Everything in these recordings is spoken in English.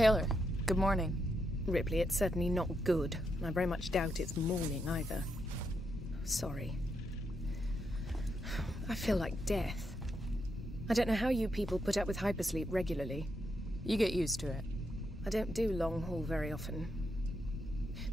Taylor, good morning. Ripley, it's certainly not good. I very much doubt it's morning either. Sorry. I feel like death. I don't know how you people put up with hypersleep regularly. You get used to it. I don't do long haul very often.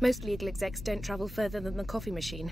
Most legal execs don't travel further than the coffee machine.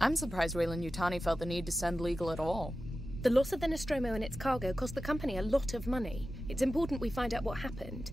I'm surprised Weyland-Yutani felt the need to send legal at all. The loss of the Nostromo and its cargo cost the company a lot of money. It's important we find out what happened.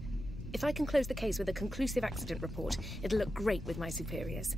If I can close the case with a conclusive accident report, it'll look great with my superiors.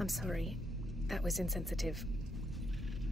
I'm sorry. That was insensitive.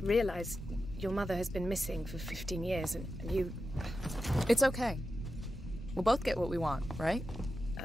I realize your mother has been missing for 15 years, and, and you... It's okay. We'll both get what we want, right? Uh,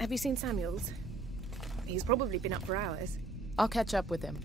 have you seen Samuels? He's probably been up for hours. I'll catch up with him.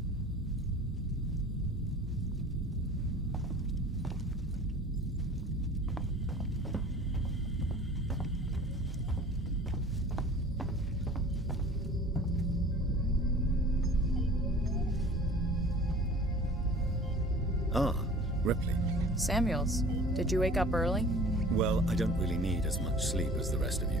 Samuels, did you wake up early? Well, I don't really need as much sleep as the rest of you.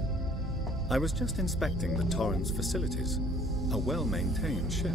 I was just inspecting the Torrens facilities. A well-maintained ship.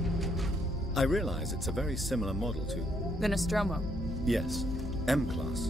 I realize it's a very similar model to... The Nostromo. Yes, M-Class.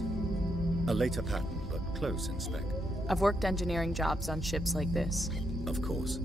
A later pattern, but close in spec. I've worked engineering jobs on ships like this. Of course.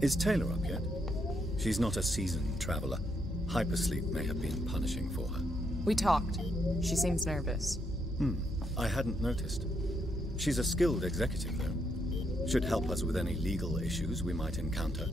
Is Taylor up yet? She's not a seasoned traveler. Hypersleep may have been punishing for her. We talked. She seems nervous. Hmm, I hadn't noticed. She's a skilled executive, though. Should help us with any legal issues we might encounter.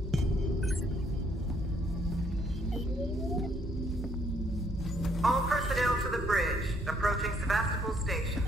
All personnel to the bridge, approaching Sevastopol Station.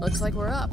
Looks like we're up.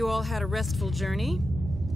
You all had a restful journey.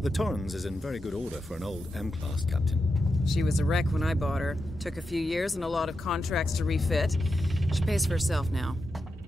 The Torrens is in very good order for an old M-Class captain. She was a wreck when I bought her. Took a few years and a lot of contracts to refit. She pays for herself now.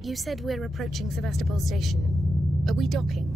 You said we're approaching Sevastopol Station. Are we docking?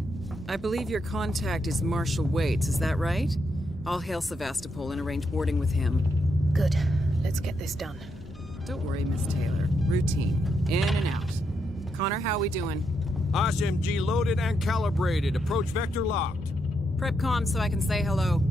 I believe your contact is Marshal Waits, is that right? I'll hail Sevastopol and arrange boarding with him. Good. Let's get this done. Don't worry, Miss Taylor. Routine. In and out. Connor, how are we doing? SMG loaded and calibrated. Approach vector locked. Prep com so I can say hello.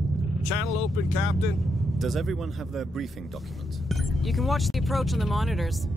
Channel open, Captain. Does everyone have their briefing document? You can watch the approach on the monitors.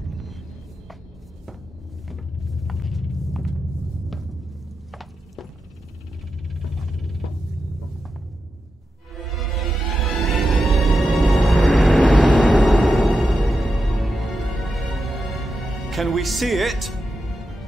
Can we see it?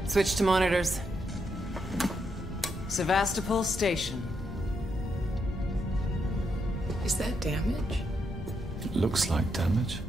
Switch to monitors. Sevastopol Station. Is that damage? It Looks like damage.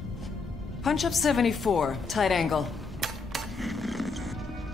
Punch up 74, tight angle.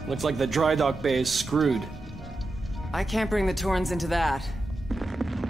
Looks like the dry dock bay is screwed. I can't bring the Torrens into that.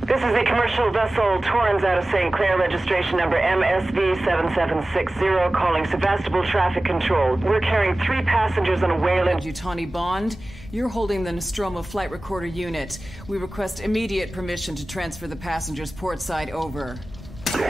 This is the commercial vessel Torrens out of St. Clair, registration number MSV7760, calling Sevastopol Traffic Control. We're carrying three passengers on a Weyland. Yutani Bond, you're holding the Nostromo flight recorder unit. We request immediate permission to transfer the passengers port side over. This Waits,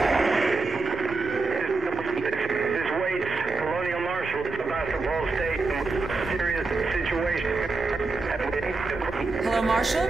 Colonial Marshal, Sevastopol State, serious situation. Hello, Marshal?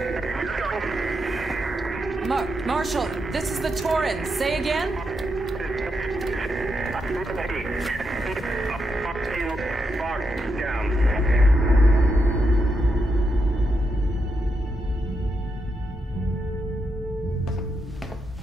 Mar Marshal, this is the Torrens. Say again?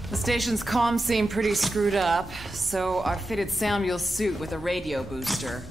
The station's comms seem pretty screwed up, so I've fitted Samuel's suit with a radio booster.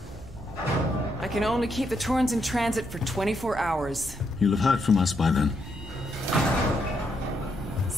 I can only keep the Torrens in transit for 24 hours. You'll have heard from us by then.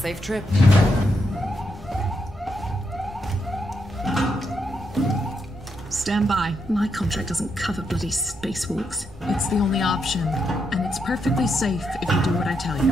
Safe trip. Stand by. My contract doesn't cover bloody spacewalks. It's the only option, and it's perfectly safe if you do what I tell you.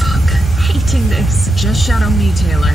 Fuck. Hating this. Just shadow me, Taylor.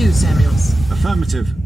You Samuels. Affirmative.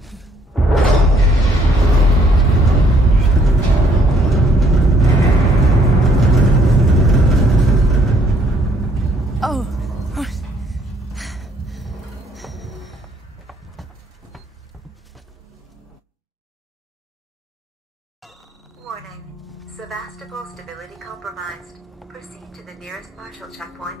Sevastopol stability compromised. Proceed to the nearest partial checkpoint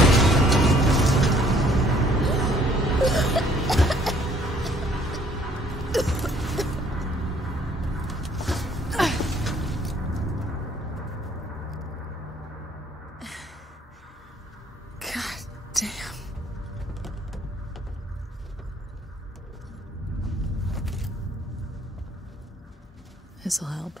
This'll help.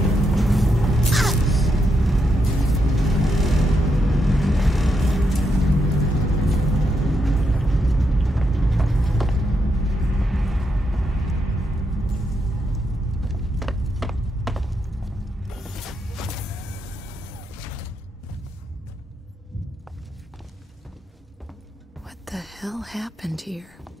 Happened here?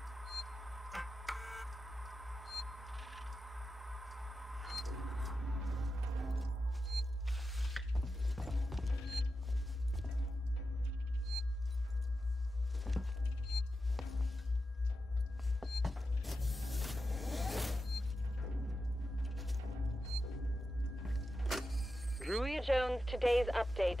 Jones, today's update.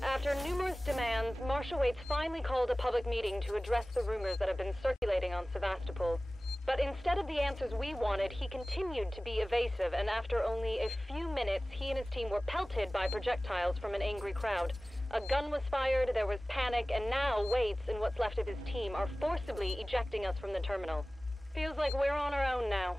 After numerous demands, Marshal Waits finally called a public meeting to address the rumors that have been circulating on Sevastopol. But instead of the answers we wanted, he continued to be evasive, and after only a few minutes, he and his team were pelted by projectiles from an angry crowd. A gun was fired, there was panic, and now Waits and what's left of his team are forcibly ejecting us from the terminal. Feels like we're on our own now.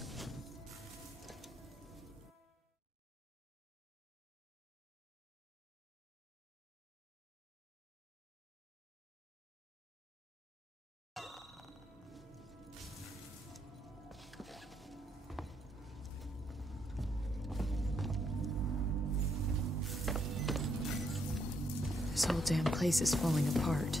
Whole damn place is falling apart.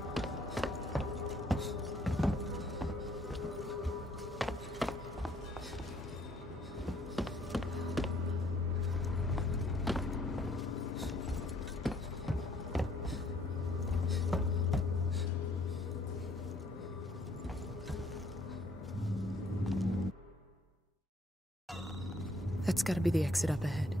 That's gotta be the exit up ahead.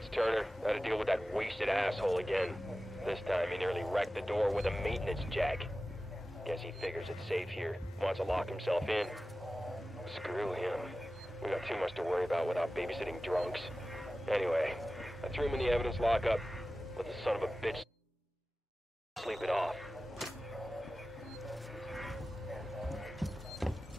It's Turner. Got to deal with that wasted asshole again. This time he nearly wrecked the door with a maintenance jack. Guess he figures it's safe here. Wants to lock himself in. Screw him. We got too much to worry about without babysitting drunks. Anyway, I threw him in the evidence lockup. Let the son of a bitch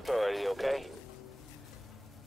authority, okay?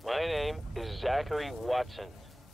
My name is Zachary Watson.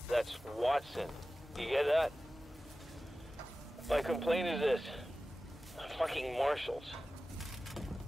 That's Watson. You get that? My complaint is this. Fucking marshals.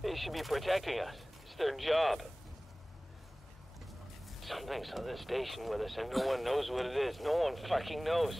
They should be protecting us. It's their job. Something's on this station with us and no one knows what it is. No one fucking knows.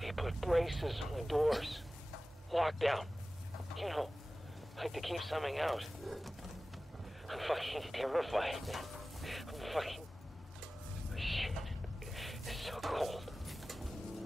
They put braces on the doors. Lockdown. You know, like to keep something out. I'm fucking terrified. I'm fucking... Shit. It's so cold.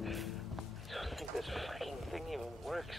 I don't think this fucking thing even works.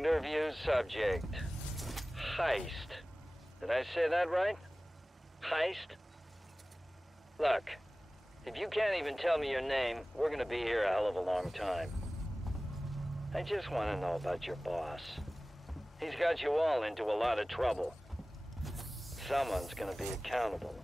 Interview subject. Heist. Did I say that right? Heist? Look, if you can't even tell me your name, we're gonna be here a hell of a long time. I just want to know about your boss. He's got you all into a lot of trouble. Someone's gonna be accountable.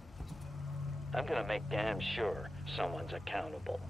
I'm gonna make damn sure someone's accountable.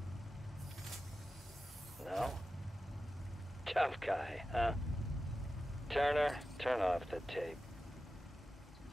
No? Tough guy, huh? Turner, turn off the tape.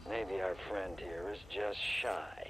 Maybe our friend here is just shy.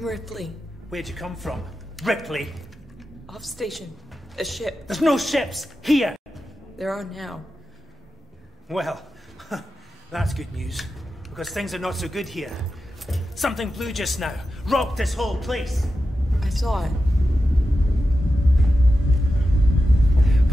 I'm Ripley. Where'd you come from? Ripley. Off station. A ship. There's no ships here. There are now. Well, that's good news. Because things are not so good here. Something blew just now. Rocked this whole place. I saw it.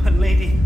But, lady,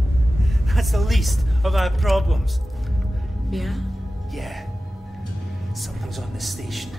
that's the least of our problems. Yeah? Yeah. Something's on this station.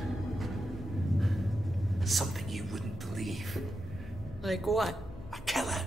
Something you wouldn't believe. Like what? A killer.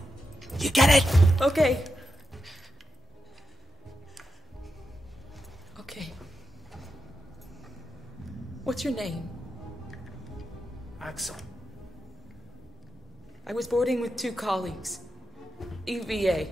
You get it? Okay. Okay. What's your name? Axel. I was boarding with two colleagues. EVA.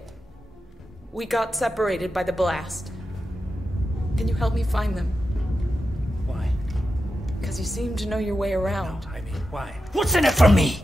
We got separated by the blast. Can you help me find them? Why? Because You seem to know your way around. I mean, why? What's in it for me?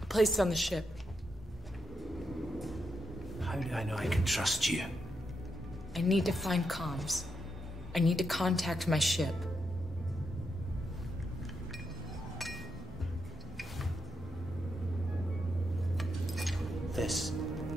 A place on the ship. How do I know I can trust you? I need to find comms. I need to contact my ship. This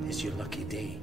is your lucky day.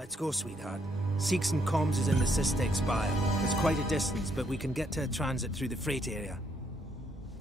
Let's go, sweetheart. Seegson Comms is in the SysTech Spire. It's quite a distance, but we can get to a transit through the freight area.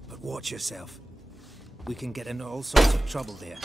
But watch yourself. We can get into all sorts of trouble there,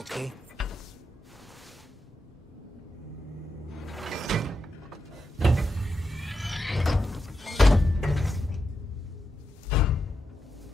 okay?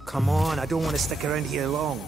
Come on, I don't want to stick around here long.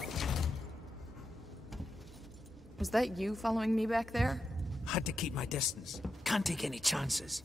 Was that you following me back there? Had to keep my distance. Can't take any chances.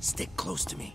Stick close to me.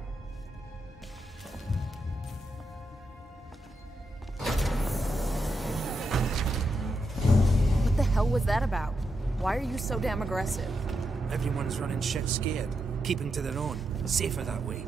You so damn aggressive? Everyone's running shit scared, keeping to their own. Safer that way.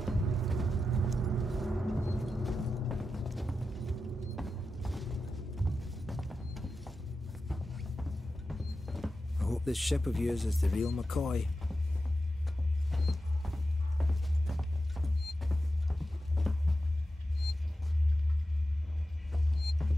I hope this ship of yours is the real McCoy.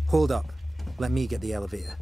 Hold up. Let me get the elevator.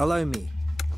Allow me.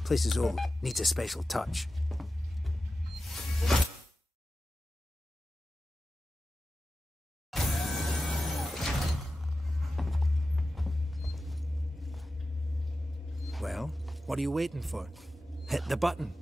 Place is old. Needs a special touch. Well, what are you waiting for? Hit the button.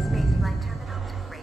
Space terminal to rage.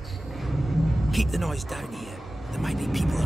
Keep the noise down here. There might be people.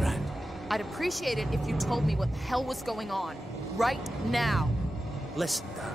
I'd appreciate it if you told me what the hell was going on. Right now. Listen, darling.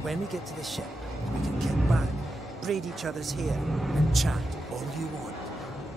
When we get to the ship, we can get back, braid each other's hair, and chat all you want.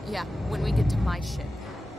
Yeah, when we get to my ship.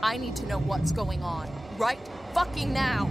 I need to know what's going on. Right fucking now.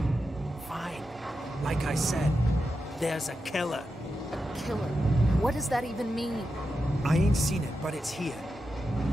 Fine. Like I said, there's a killer. A killer? What does that even mean? I ain't seen it, but it's here.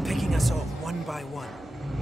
Picking us off one by one.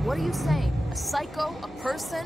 What are you saying? A psycho? A person?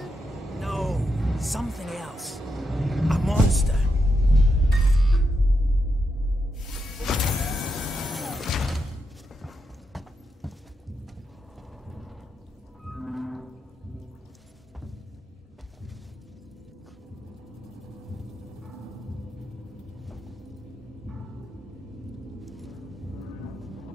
No, something else. A monster.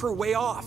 For a way off.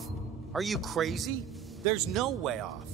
Are you crazy? There's no way off.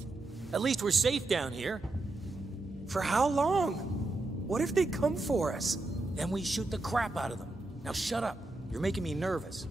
At least we're safe down here. For how long? What if they come for us? Then we shoot the crap out of them. Now shut up. You're making me nervous.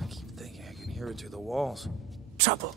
I keep thinking I can hear it through the walls. Trouble.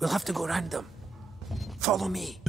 We'll have to go them. Follow me.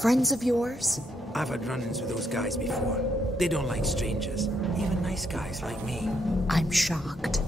Friends of yours? I've had run-ins with those guys before. They don't like strangers, even nice guys like me. I'm shocked.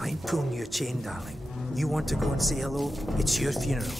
I ain't pulling your chain, darling. You want to go and say hello? It's your funeral.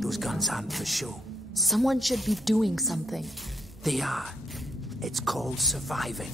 Those guns aren't for show. Someone should be doing something. They are. It's called surviving.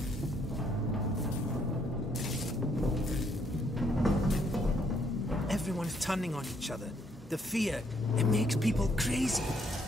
Everyone's turning on each other. The fear, it makes people crazy.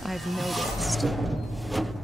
I've noticed.